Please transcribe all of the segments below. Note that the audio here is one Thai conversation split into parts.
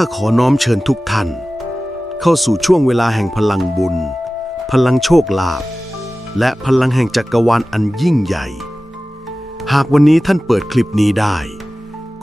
าขอน้อมเชิญทุกท่าน เข้าสู่ช่วงเวลาแห่งพลังบุญ พลังโชคลาภและพลังแห่งจักรวาลอันยิ่งใหญ่ หากวันนี้ท่านเปิดคลิปนี้ได้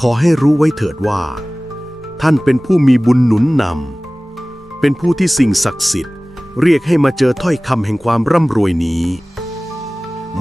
ขอให้รู้ไว้เถิดว่า ท่านเป็นผู้มีบุญหนุนนำเป็นผู้ที่สิ่งศักดิ์สิทธิ์ เรียกให้มาเจอถ้อยคำแห่งความร่ำรวยนี้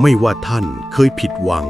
ไม่ว่าท่านเคยผิดหวัง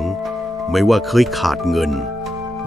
ไม่ว่าเคยขาดเงิน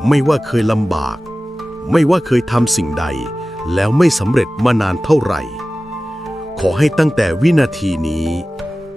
ไม่ว่าเคยลำบาก ไม่ว่าเคยทำสิ่งใด แล้วไม่สำเร็จมานานเท่าไหร่ ขอให้ตั้งแต่วินาทีนี้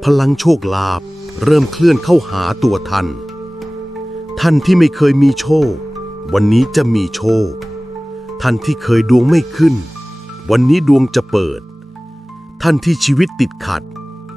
พลังโชคลาภเริ่มเคลื่อนเข้าหาตัวท่าน ท่านที่ไม่เคยมีโชค วันนี้จะมีโชค ท่านที่เคยดวงไม่ขึ้น วันนี้ดวงจะเปิด ท่านที่ชีวิตติดขัด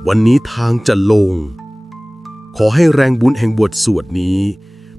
วันนี้ทางจะลง ขอให้แรงบุญแห่งบทสวดนี้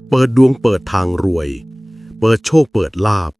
เปิดดวงเปิดทางรวย เปิดโชคเปิดลาบ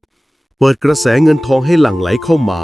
เปิดกระแสเงินทองให้หลั่งไหลเข้ามา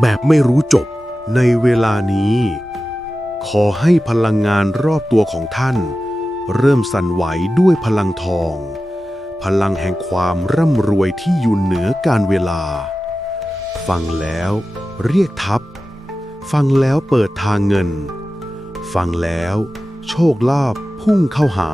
แบบไม่รู้จบ ในเวลานี้ ขอให้พลังงานรอบตัวของท่าน เริ่มสั่นไหวด้วยพลังทอง พลังแห่งความร่ำรวยที่อยู่เหนือการเวลา ฟังแล้วเรียกทัพฟังแล้วเปิดทางเงิน ฟังแล้ว โชคลาภพุ่งเข้าหา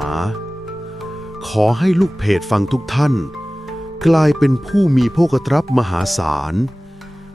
ขอให้ลูกเพจฟังทุกท่าน กลายเป็นผู้มีโภคทรัพย์มหาศาล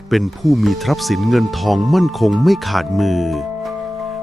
เป็นผู้มีทรัพย์สินเงินทองมั่นคงไม่ขาดมือ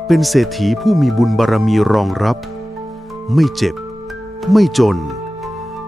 เป็นเศรษฐีผู้มีบุญบารมีรองรับ ไม่เจ็บ ไม่จน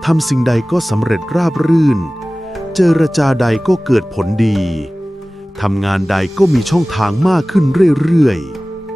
ทำสิ่งใดก็สำเร็จราบรื่น เจรจาใดก็เกิดผลดี ทำงานใดก็มีช่องทางมากขึ้นเรื่อย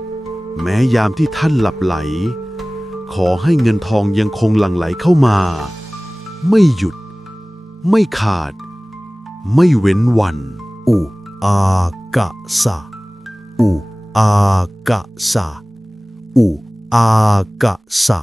ๆ แม้ยามที่ท่านหลับไหล ขอให้เงินทองยังคงหลั่งไหลเข้ามา ไม่หยุด ไม่ขาด ไม่เว้นวัน อุอากะสะ อุอากะสะ อุอากะสะ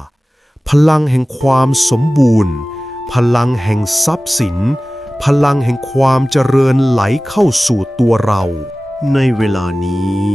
พลังแห่งความสมบูรณ์ พลังแห่งทรัพย์สิน พลังแห่งความเจริญไหลเข้าสู่ตัวเรา ในเวลานี้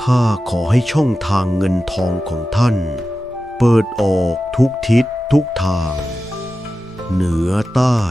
ข้าขอให้ช่องทางเงินทองของท่าน เปิดออกทุกทิศทุกทาง เหนือใต้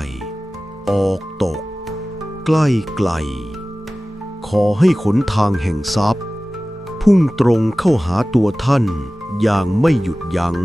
ออกตก ใกล้ไกล ขอให้ขนทางแห่งทรัพย์ พุ่งตรงเข้าหาตัวท่านอย่างไม่หยุดยัง้ง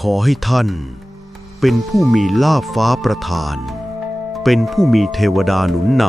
ขอให้ท่าน เป็นผู้มีลาภฟ้าประทาน เป็นผู้มีเทวดาหนุนน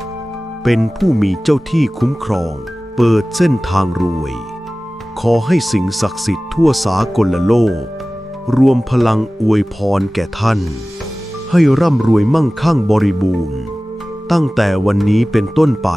ำ เป็นผู้มีเจ้าที่คุ้มครอง เปิดเส้นทางรวย ขอให้สิ่งศักดิ์สิทธิ์ทั่วสากลโลก รวมพลังอวยพรแก่ท่าน ให้ร่ำรวยมั่งคั่งบริบูรณ์ ตั้งแต่วันนี้เป็นต้นไป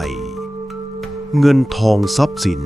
เงินทองทรัพย์สิน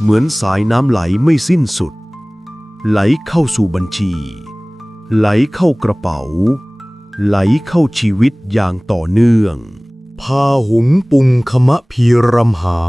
เหมือนสายน้ำไหลไม่สิ้นสุด ไหลเข้าสู่บัญชี ไหลเข้ากระเป๋า ไหลเข้าชีวิตอย่างต่อเนื่อง พาหุงปุงคมะพีรมหา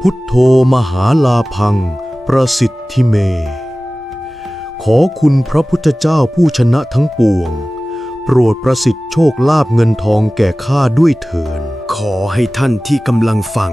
พุทโธมหาลาพัง ประสิทธิเม ขอคุณพระพุทธเจ้าผู้ชนะทั้งปวง โปรดประสิทธิ์โชคลาภเงินทองแก่ข้าด้วยเถิน ขอให้ท่านที่กำลังฟัง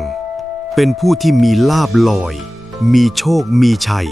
เป็นผู้ที่มีลาบลอย มีโชคมีชัย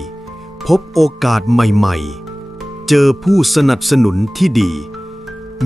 พบโอกาสใหม่ๆ เจอผู้สนับสนุนที่ดี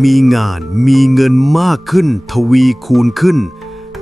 มีงานมีเงินมากขึ้น ทวีคูณขึ้น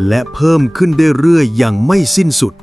และเพิ่มขึ้นเรื่อยๆอย่างไม่สิ้นสุด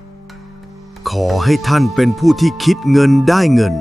ขอให้ท่านเป็นผู้ที่คิดเงินได้เงิน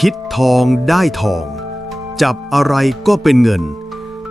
คิดทองได้ทอง จับอะไรก็เป็นเงิน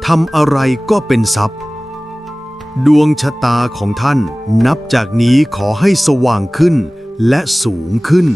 ทำอะไรก็เป็นทรัพย์ ดวงชะตาของท่านนับจากนี้ขอให้สว่างขึ้นและสูงขึ้น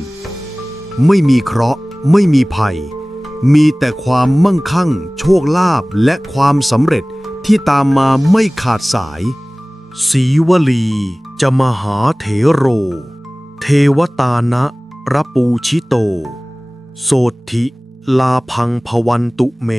ไม่มีเคราะห์ไม่มีภัย มีแต่ความมั่งคั่ง โชคลาภและความสำเร็จที่ตามมาไม่ขาดสาย สีวลีจะมหาเถโร เทวตานะรปูชิโต โสธิลาพังพวันตุเม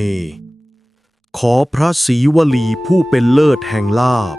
ขอพระศรีวลีผู้เป็นเลิศแห่งลาบ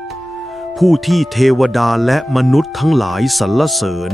ผู้ที่เทวดาและมนุษย์ทั้งหลายสรรเสริญ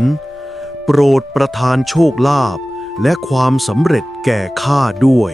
โปรดประทานโชคลาภและความสำเร็จแก่ข้าด้วย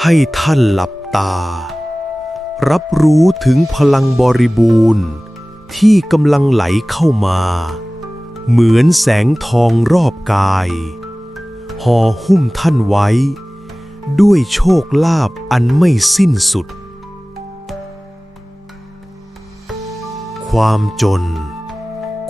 ให้ท่านหลับตา รับรู้ถึงพลังบริบูรณ์ ที่กำลังไหลเข้ามา เหมือนแสงทองรอบกาย ห่อหุ้มท่านไว้ ด้วยโชคลาภอันไม่สิ้นสุด ความจน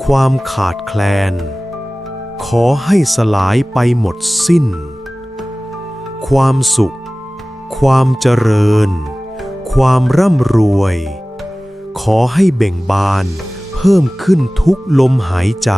ความขาดแคลน ขอให้สลายไปหมดสิ้น ความสุข ความเจริญ ความร่ำรวย ขอให้เบ่งบานเพิ่มขึ้นทุกลมหายใจ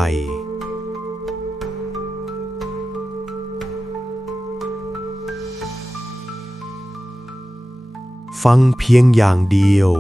ฟังเพียงอย่างเดียว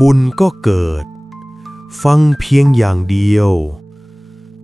บุญก็เกิด ฟังเพียงอย่างเดียว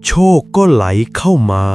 โชคก็ไหลเข้ามา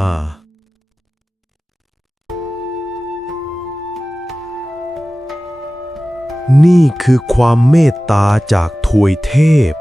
นี่คือความเมตตาจากถวยเทพ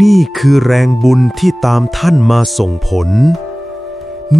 นี่คือแรงบุญที่ตามท่านมาส่งผล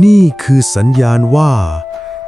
นี่คือสัญญาณว่า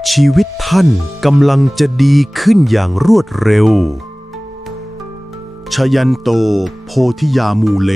ชีวิตท่านกำลังจะดีขึ้นอย่างรวดเร็ว ชยันโตโพธิยามูเล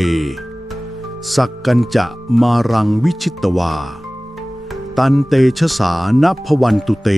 สักกันจะมารังวิชิตวา ตันเตชะสานพวันตุเต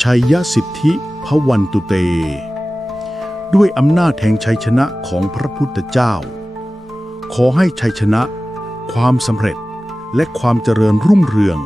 ชัยยสิทธิพวันตุเต ด้วยอำนาจแห่งชัยชนะของพระพุทธเจ้า ขอให้ชัยชนะ ความสำเร็จและความเจริญรุ่งเรือง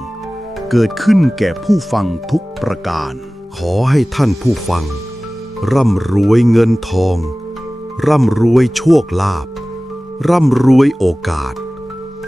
เกิดขึ้นแก่ผู้ฟังทุกประการ ขอให้ท่านผู้ฟัง ร่ำรวยเงินทอง ร่ำรวยโชคลาภร่ำรวยโอกาส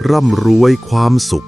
ร่ำรวยความสุข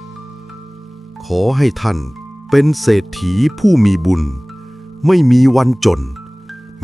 ขอให้ท่านเป็นเศรษฐีผู้มีบุญ ไม่มีวันจน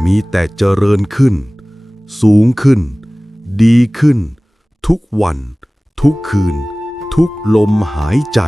มีแต่เจริญขึ้น สูงขึ้น ดีขึ้น ทุกวัน ทุกคืน ทุกลมหายใจ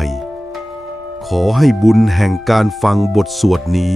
ขอให้บุญแห่งการฟังบทสวดนี้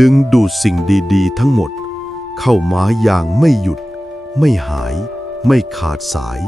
ดึงดูดสิ่งดีๆ ทั้งหมด เข้ามาอย่างไม่หยุด ไม่หาย ไม่ขาดสาย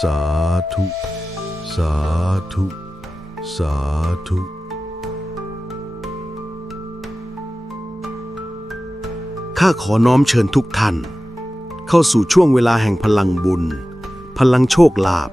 สาธุ สาธุ สาธุข้าขอน้อมเชิญทุกท่าน เข้าสู่ช่วงเวลาแห่งพลังบุญ พลังโชคลาภ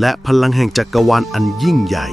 และพลังแห่งจักรวาลอันยิ่งใหญ่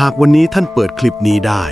หากวันนี้ท่านเปิดคลิปนี้ได้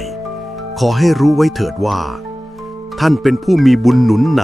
ขอให้รู้ไว้เถิดว่า ท่านเป็นผู้มีบุญหนุนน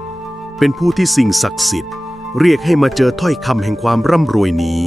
ำเป็นผู้ที่สิ่งศักดิ์สิทธิ์ เรียกให้มาเจอถ้อยคำแห่งความร่ำรวยนี้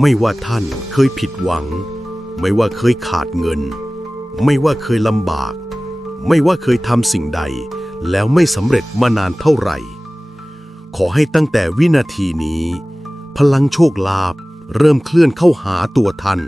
ไม่ว่าท่านเคยผิดหวัง ไม่ว่าเคยขาดเงิน ไม่ว่าเคยลำบาก ไม่ว่าเคยทำสิ่งใด แล้วไม่สำเร็จมานานเท่าไหร่ ขอให้ตั้งแต่วินาทีนี้ พลังโชคลาภเริ่มเคลื่อนเข้าหาตัวท่าน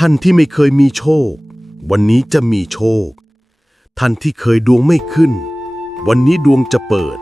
ท่านที่ไม่เคยมีโชค วันนี้จะมีโชค ท่านที่เคยดวงไม่ขึ้น วันนี้ดวงจะเปิด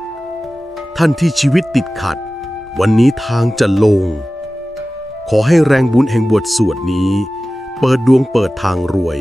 ท่านที่ชีวิตติดขัด วันนี้ทางจะลง ขอให้แรงบุญแห่งบทสวดนี้ เปิดดวงเปิดทางรวย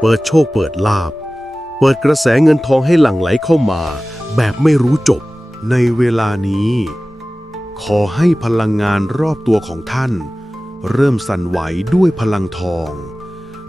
เปิดโชคเปิดลาบ เปิดกระแสเงินทองให้หลั่งไหลเข้ามา แบบไม่รู้จบ ในเวลานี้ ขอให้พลังงานรอบตัวของท่าน เริ่มสั่นไหวด้วยพลังทอง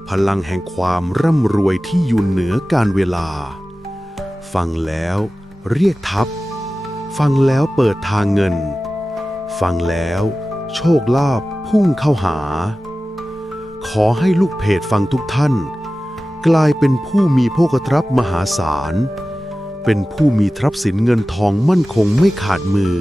พลังแห่งความร่ำรวยที่อยู่เหนือการเวลา ฟังแล้วเรียกทับ ฟังแล้วเปิดทางเงิน ฟังแล้วโชคลาภพุ่งเข้าหา ขอให้ลูกเพจฟังทุกท่าน กลายเป็นผู้มีโภคทรัพย์มหาศาล เป็นผู้มีทรัพย์สินเงินทองมั่นคงไม่ขาดมือ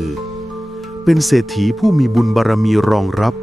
เป็นเศรษฐีผู้มีบุญบารมีรองรับ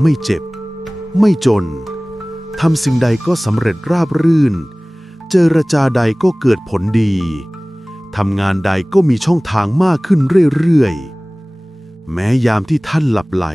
ไม่เจ็บ ไม่จนทำสิ่งใดก็สำเร็จราบรื่น เจรจาใดก็เกิดผลดีทำงานใดก็มีช่องทางมากขึ้นเรื่อยๆ แม้ยามที่ท่านหลับไหล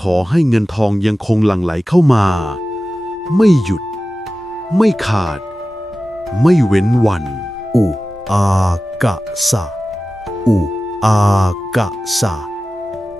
ขอให้เงินทองยังคงหลั่งไหลเข้ามา ไม่หยุด ไม่ขาด ไม่เว้นวัน อุอากะสะ อุอากะสะ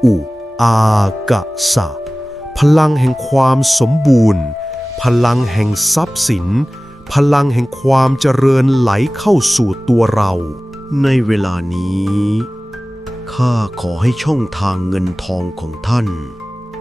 อุอากะสะ พลังแห่งความสมบูรณ์ พลังแห่งทรัพย์สิน พลังแห่งความเจริญไหลเข้าสู่ตัวเรา ในเวลานี้ข้าขอให้ช่องทางเงินทองของท่าน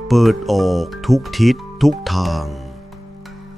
เปิดออกทุกทิศทุกทาง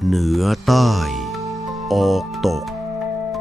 เหนือใต้ ออกตก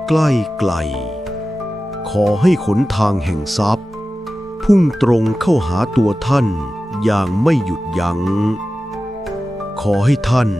ใกล้ไกล ขอให้ขนทางแห่งทรัพย์ พุ่งตรงเข้าหาตัวท่านอย่างไม่หยุดยัง้ง ขอให้ท่าน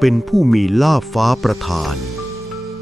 เป็นผู้มีลาภฟ้าประทาน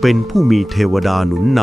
เป็นผู้มีเทวดาหนุนน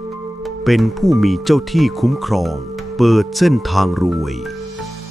ำ เป็นผู้มีเจ้าที่คุ้มครอง เปิดเส้นทางรวย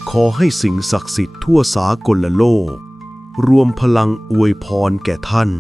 ขอให้สิ่งศักดิ์สิทธิ์ทั่วสากลโลก รวมพลังอวยพรแก่ท่าน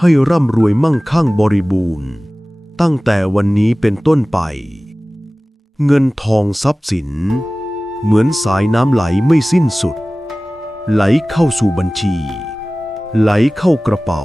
ให้ร่ำรวยมั่งคั่งบริบูรณ์ ตั้งแต่วันนี้เป็นต้นไป เงินทองทรัพย์สิน เหมือนสายน้ำไหลไม่สิ้นสุด ไหลเข้าสู่บัญชี ไหลเข้ากระเป๋า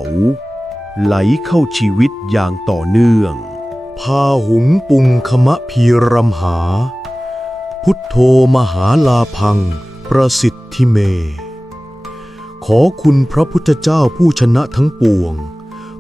ไหลเข้าชีวิตอย่างต่อเนื่อง พาหุงปุงคมะพีรมหา พุทโธมหาลาพัง ประสิทธิเม ขอคุณพระพุทธเจ้าผู้ชนะทั้งปวง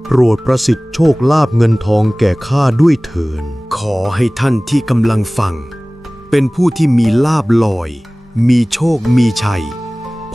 โปรดประสิทธิ์โชคลาภเงินทองแก่ข้าด้วยเถิน ขอให้ท่านที่กำลังฟัง เป็นผู้ที่มีลาบลอย มีโชคมีชัย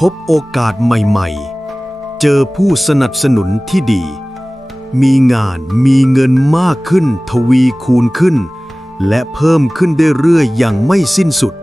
พบโอกาสใหม่ๆ เจอผู้สนับสนุนที่ดี มีงานมีเงินมากขึ้น ทวีคูณขึ้น และเพิ่มขึ้นได้เรื่อยๆอย่างไม่สิ้นสุด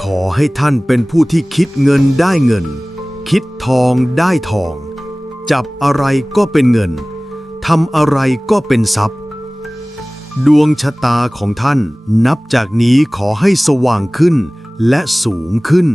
ขอให้ท่านเป็นผู้ที่คิดเงินได้เงิน คิดทองได้ทอง จับอะไรก็เป็นเงินทำอะไรก็เป็นทรัพย์ ดวงชะตาของท่านนับจากนี้ขอให้สว่างขึ้นและสูงขึ้น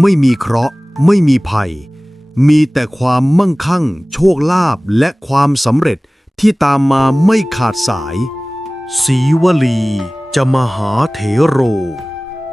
ไม่มีเคราะห์ ไม่มีภัย มีแต่ความมั่งคั่ง โชคลาภและความสำเร็จที่ตามมาไม่ขาดสาย สีวลีจะมหาเถโร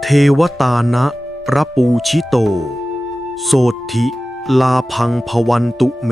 เทวตานะระปูชิโต โสธิลาพังพวันตุเม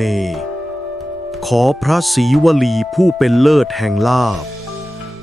ขอพระศรีวลีผู้เป็นเลิศแห่งลาบ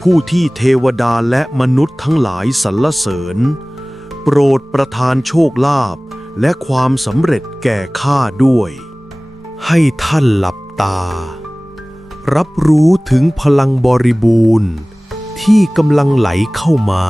ผู้ที่เทวดาและมนุษย์ทั้งหลายสรรเสริญ ปรดประทานโชคลาภและความสำเร็จแก่ข้าด้วย ให้ท่านหลับตา รับรู้ถึงพลังบริบูรณ์ ที่กำลังไหลเข้ามา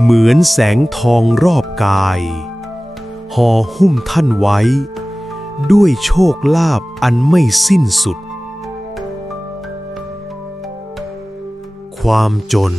เหมือนแสงทองรอบกายห่อหุ้มท่านไว้ ด้วยโชคลาภอันไม่สิ้นสุด ความจน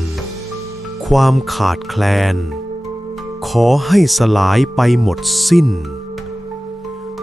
ความขาดแคลน ขอให้สลายไปหมดสิ้น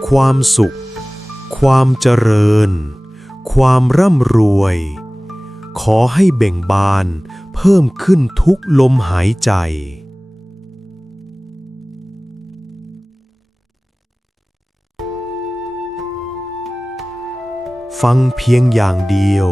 ความสุข ความเจริญ ความร่ำรวย ขอให้เบ่งบานเพิ่มขึ้นทุกลมหายใจ ฟังเพียงอย่างเดียว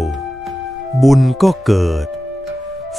บุญก็เกิด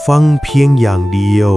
ฟังเพียงอย่างเดียว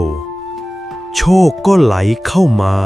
โชคก็ไหลเข้ามา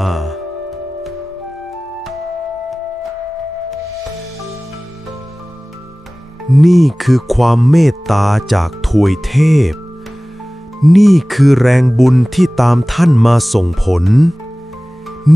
นี่คือความเมตตาจากถวยเทพ นี่คือแรงบุญที่ตามท่านมาส่งผล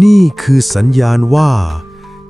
นี่คือสัญญาณว่า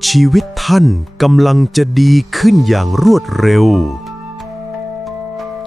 ชีวิตท่านกำลังจะดีขึ้นอย่างรวดเร็ว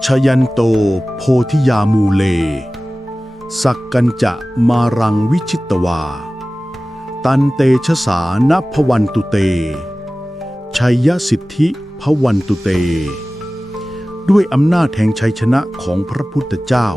ชยันโตโพธิยามูเล สักกันจะมารังวิชิตวา ตันเตชะสานพวันตุเต ชัยยสิทธิพวันตุเต ด้วยอำนาจแห่งชัยชนะของพระพุทธเจ้า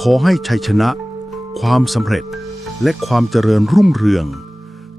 ขอให้ชัยชนะ ความสำเร็จและความเจริญรุ่งเรือง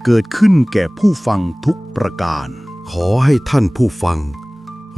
เกิดขึ้นแก่ผู้ฟังทุกประการ ขอให้ท่านผู้ฟัง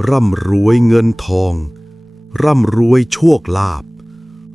ร่ำรวยเงินทอง ร่ำรวยโชคลาภ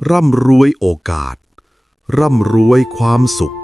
ร่ำรวยโอกาส ร่ำรวยความสุข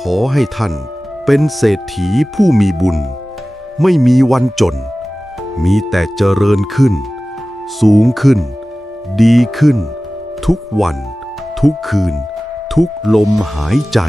ขอให้ท่านเป็นเศรษฐีผู้มีบุญ ไม่มีวันจน มีแต่เจริญขึ้น สูงขึ้น ดีขึ้น ทุกวัน ทุกคืน ทุกลมหายใจ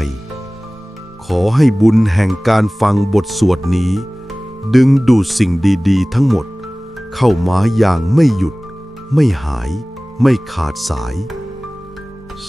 ขอให้บุญแห่งการฟังบทสวดนี้ ดึงดูดสิ่งดี ๆ ทั้งหมด เข้ามาอย่างไม่หยุดไม่หาย ไม่ขาดสาย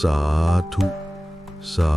สาธุ สา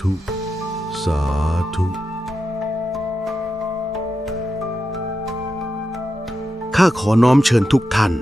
ธุ สาธุ ข้าขอน้อมเชิญทุกท่าน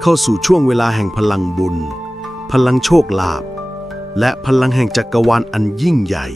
เข้าสู่ช่วงเวลาแห่งพลังบุญ พลังโชคลาภ และพลังแห่งจักรวาลอันยิ่งใหญ่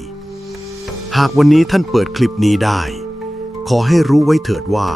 หากวันนี้ท่านเปิดคลิปนี้ได้ ขอให้รู้ไว้เถิดว่า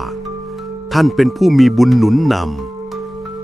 ท่านเป็นผู้มีบุญหนุนนำ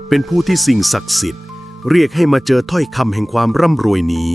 เป็นผู้ที่สิ่งศักดิ์สิทธิ์ เรียกให้มาเจอถ้อยคำแห่งความร่ำรวยนี้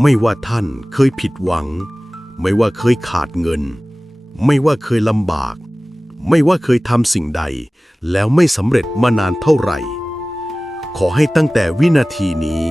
ไม่ว่าท่านเคยผิดหวัง ไม่ว่าเคยขาดเงิน ไม่ว่าเคยลำบาก ไม่ว่าเคยทำสิ่งใด แล้วไม่สำเร็จมานานเท่าไหร่ ขอให้ตั้งแต่วินาทีนี้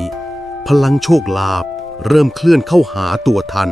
พลังโชคลาภเริ่มเคลื่อนเข้าหาตัวท่าน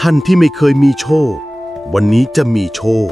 ท่านที่ไม่เคยมีโชค วันนี้จะมีโชค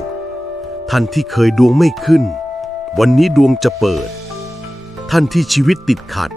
ท่านที่เคยดวงไม่ขึ้น วันนี้ดวงจะเปิด ท่านที่ชีวิตติดขัด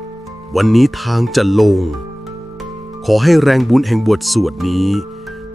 วันนี้ทางจะลง ขอให้แรงบุญแห่งบทสวดนี้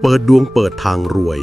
เปิดดวงเปิดทางรวย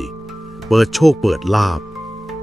เปิดโชคเปิดลาบ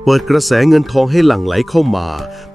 เปิดกระแสเงินทองให้หลั่งไหลเข้ามา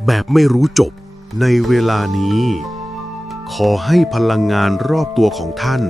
แบบไม่รู้จบ ในเวลานี้ ขอให้พลังงานรอบตัวของท่าน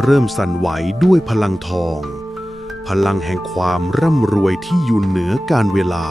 เริ่มสั่นไหวด้วยพลังทอง พลังแห่งความร่ำรวยที่อยู่เหนือการเวลา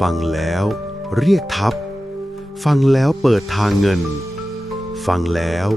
ฟังแล้วเรียกทับฟังแล้วเปิดทางเงิน ฟังแล้ว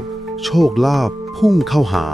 โชคลาภพุ่งเข้าหา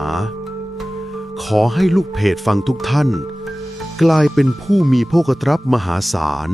ขอให้ลูกเพจฟังทุกท่าน กลายเป็นผู้มีโภคทรัพย์มหาศาล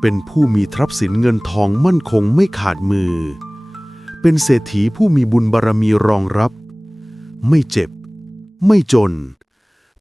เป็นผู้มีทรัพย์สินเงินทองมั่นคงไม่ขาดมือ เป็นเศรษฐีผู้มีบุญบารมีรองรับ ไม่เจ็บ ไม่จน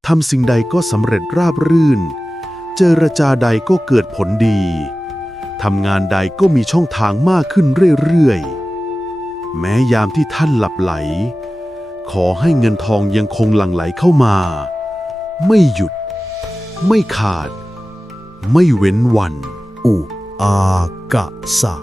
ทำสิ่งใดก็สำเร็จราบรื่น เจรจาใดก็เกิดผลดี ทำงานใดก็มีช่องทางมากขึ้นเรื่อยๆ แม้ยามที่ท่านหลับไหล ขอให้เงินทองยังคงหลั่งไหลเข้ามา ไม่หยุด ไม่ขาด ไม่เว้นวัน อุอากะสะ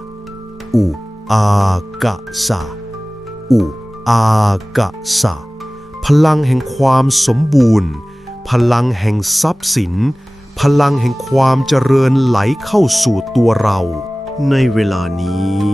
อุอากะสะ อุอากะสะ พลังแห่งความสมบูรณ์ พลังแห่งทรัพย์สิน พลังแห่งความเจริญไหลเข้าสู่ตัวเรา ในเวลานี้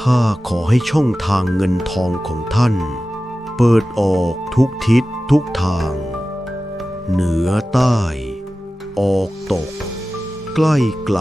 ข้าขอให้ช่องทางเงินทองของท่าน เปิดออกทุกทิศทุกทาง เหนือใต้ ออกตก ใกล้ไกล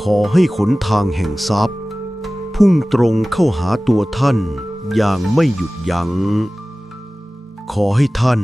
ขอให้ขนทางแห่งทรัพย์ พุ่งตรงเข้าหาตัวท่านอย่างไม่หยุดยัง้ง ขอให้ท่าน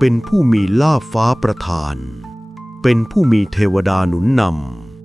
เป็นผู้มีลาภฟ้าประทาน เป็นผู้มีเทวดาหนุนน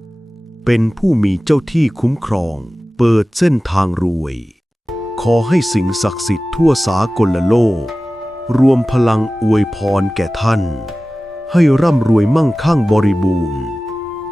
ำ เป็นผู้มีเจ้าที่คุ้มครอง เปิดเส้นทางรวย ขอให้สิ่งศักดิ์สิทธิ์ทั่วสากลโลก รวมพลังอวยพรแก่ท่าน ให้ร่ำรวยมั่งคั่งบริบูรณ์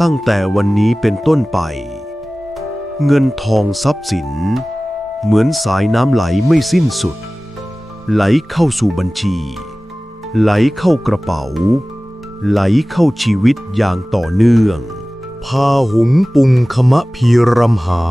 ตั้งแต่วันนี้เป็นต้นไป เงินทองทรัพย์สิน เหมือนสายน้ำไหลไม่สิ้นสุด ไหลเข้าสู่บัญชี ไหลเข้ากระเป๋า ไหลเข้าชีวิตอย่างต่อเนื่อง พาหุงปุงคมะพีรมหา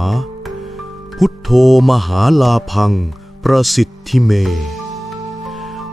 พุทโธมหาลาพัง ประสิทธิเม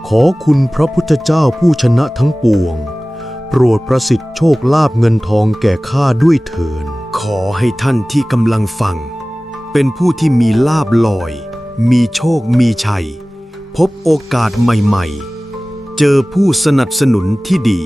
ขอคุณพระพุทธเจ้าผู้ชนะทั้งปวง โปรดประสิทธิ์โชคลาภเงินทองแก่ข้าด้วยเถิน ขอให้ท่านที่กำลังฟัง เป็นผู้ที่มีลาบลอย มีโชคมีชัย พบโอกาสใหม่ ๆ เจอผู้สนับสนุนที่ดี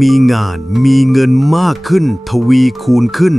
มีงานมีเงินมากขึ้น ทวีคูณขึ้น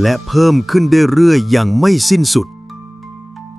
และเพิ่มขึ้นเรื่อยๆอย่างไม่สิ้นสุด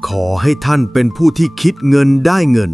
ขอให้ท่านเป็นผู้ที่คิดเงินได้เงิน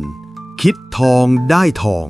คิดทองได้ทอง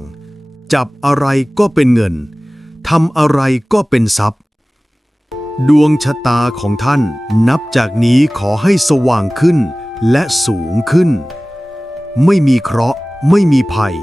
จับอะไรก็เป็นเงินทำอะไรก็เป็นทรัพย์ ดวงชะตาของท่านนับจากนี้ขอให้สว่างขึ้นและสูงขึ้น ไม่มีเคราะห์ไม่มีภัย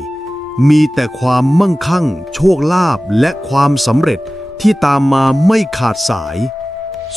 มีแต่ความมั่งคั่ง โชคลาภและความสำเร็จที่ตามมาไม่ขาดสาย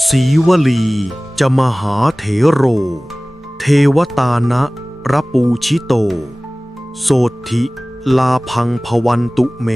สีวลีจะมหาเถโร เทวตานะระปูชิโต โสธิลาพังพวันตุเม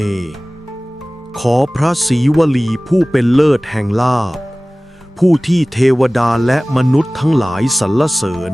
ขอพระศีวลีผู้เป็นเลิศแห่งลาบ ผู้ที่เทวดาและมนุษย์ทั้งหลายสรรเสริญ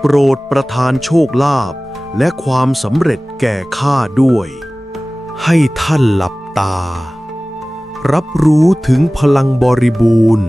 โปรดประทานโชคลาภและความสำเร็จ แก่ข้าด้วย ให้ท่านหลับตา รับรู้ถึงพลังบริบูรณ์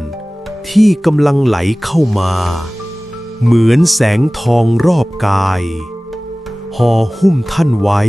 ที่กำลังไหลเข้ามา เหมือนแสงทองรอบกายห่อหุ้มท่านไว้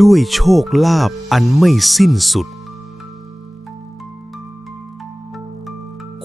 ด้วยโชคลาภอันไม่สิ้นสุด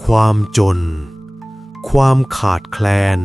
ความจน ความขาดแคลน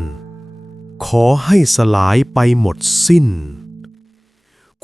ขอให้สลายไปหมดสิ้น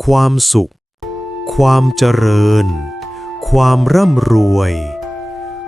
ความสุข ความเจริญ ความร่ำรวย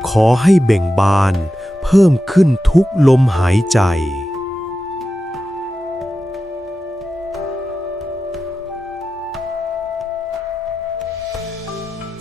ขอให้เบ่งบานเพิ่มขึ้นทุกลมหายใจ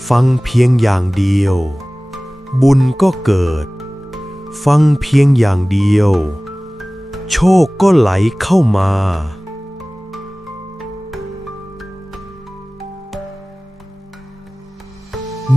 ฟังเพียงอย่างเดียว บุญก็เกิด ฟังเพียงอย่างเดียว โชคก็ไหลเข้ามา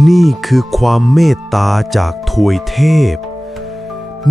นี่คือความเมตตาจากถวยเทพ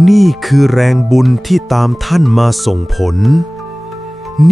นี่คือแรงบุญที่ตามท่านมาส่งผล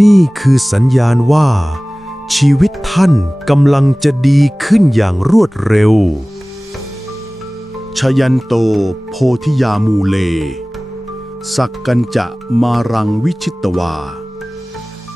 นี่คือสัญญาณว่า ชีวิตท่านกำลังจะดีขึ้นอย่างรวดเร็ว ชยันโตโพธิยามูเล สักกันจะมารังวิชิตวา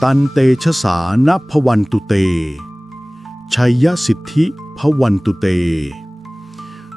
ตันเตชะสานพวันตุเต ชัยสิทธิ พระวันตุเต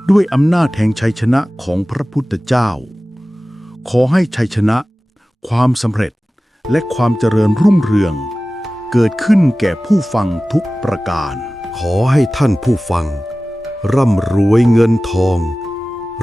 ด้วยอำนาจแห่งชัยชนะของพระพุทธเจ้า ขอให้ชัยชนะ ความสำเร็จและความเจริญรุ่งเรือง เกิดขึ้นแก่ผู้ฟังทุกประการ ขอให้ท่านผู้ฟัง ร่ำรวยเงินทอง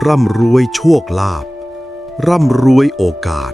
ร่ำรวยโชคลาภร่ำรวยโอกาส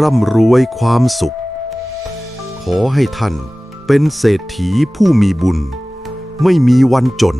ร่ำรวยความสุข ขอให้ท่านเป็นเศรษฐีผู้มีบุญ ไม่มีวันจน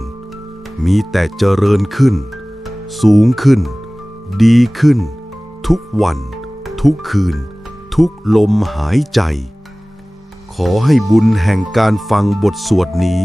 มีแต่เจริญขึ้น สูงขึ้น ดีขึ้น ทุกวัน ทุกคืน ทุกลมหายใจ ขอให้บุญแห่งการฟังบทสวดนี้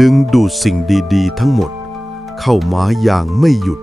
ดึงดูดสิ่งดีๆ ทั้งหมด เข้ามาอย่างไม่หยุด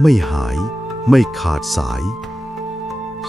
ไม่หาย ไม่ขาดสาย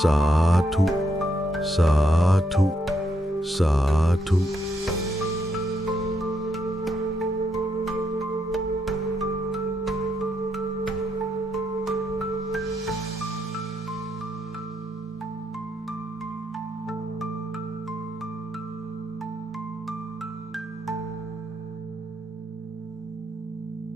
สาธุ สาธุ สาธุ